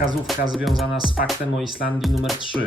Wskazówka związana z faktem o Islandii numer 3.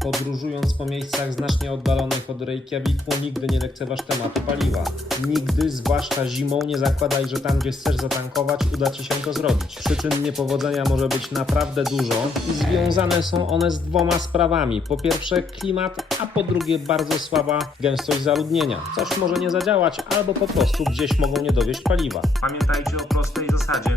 Podróżując po miejscach znacznie oddalonych od Reykjaviku, nigdy nie lekceważ tematu paliwa. Nigdy, zwłaszcza zimą, nie zakładaj, że tam, gdzie chcesz zatankować, uda Ci się to zrobić. Przyczyn niepowodzenia może być naprawdę dużo i związane są one z dwoma sprawami. Po pierwsze klimat, a po drugie bardzo słaba gęstość zaludnienia. Coś może nie zadziałać, albo po prostu gdzieś mogą nie dowieść paliwa. Pamiętajcie o prostej zasadzie.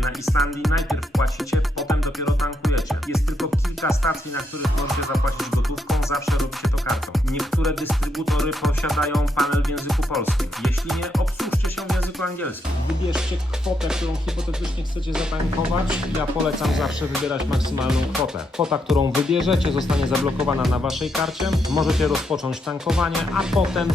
Na Islandii najpierw płacicie, potem dopiero tankujecie. Jest tylko kilka stacji, na których możecie zapłacić gotówką, zawsze robicie to kartą. Niektóre dystrybutory posiadają panel w języku polskim. Jeśli nie, obsłużcie się w języku angielskim. Wybierzcie kwotę, którą hipotetycznie chcecie zatankować. Ja polecam zawsze wybierać maksymalną kwotę. Kwota, którą wybierzecie, zostanie zablokowana na waszej karcie. Możecie rozpocząć tankowanie, a potem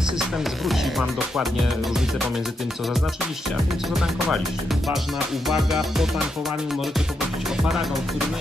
system zwróci wam dokładnie różnicę pomiędzy tym, co zaznaczyliście, a tym, co zatankowaliście. Ważna uwaga, po tankowaniu możecie poprosić o paragon, który na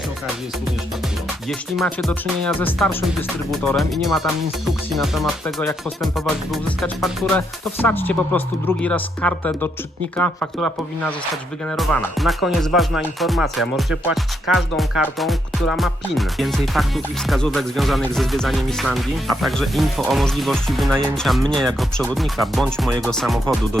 przy okazji jest również fakturą. Jeśli macie do czynienia ze starszym dystrybutorem i nie ma tam instrukcji na temat tego, jak postępować, by uzyskać fakturę, to wsadźcie po prostu drugi raz kartę do czytnika, faktura powinna zostać wygenerowana. Na koniec ważna informacja, możecie płacić każdą kartą, która ma PIN. Więcej faktów i wskazówek związanych ze zwiedzaniem Islandii, a także info o możliwości wynajęcia mnie jako przewodnika bądź mojego samochodu do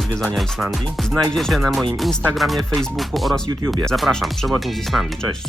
zwiedzania Islandii znajdziecie na moim Instagramie, Facebooku oraz YouTubie. Zapraszam, przewodnik z Islandii. Cześć!